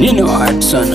Neno Hardson.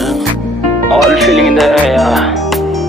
All feeling in the air.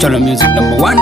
Cholo music number one.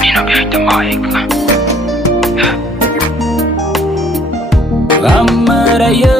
Nino beat the mic. Amaraya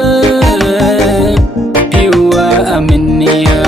Piwa aminia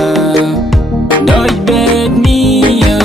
Doj bednia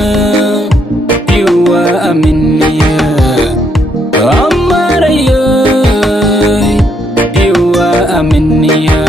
Piwa aminia Amaraya Piwa aminia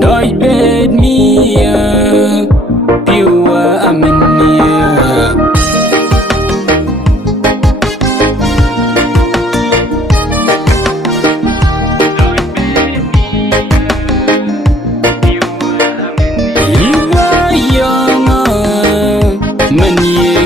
Doj bednia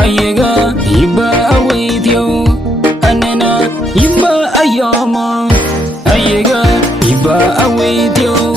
ayiga yibba awaytiyaw anena iba ayama. Ayiga yibba awaytiyaw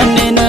anena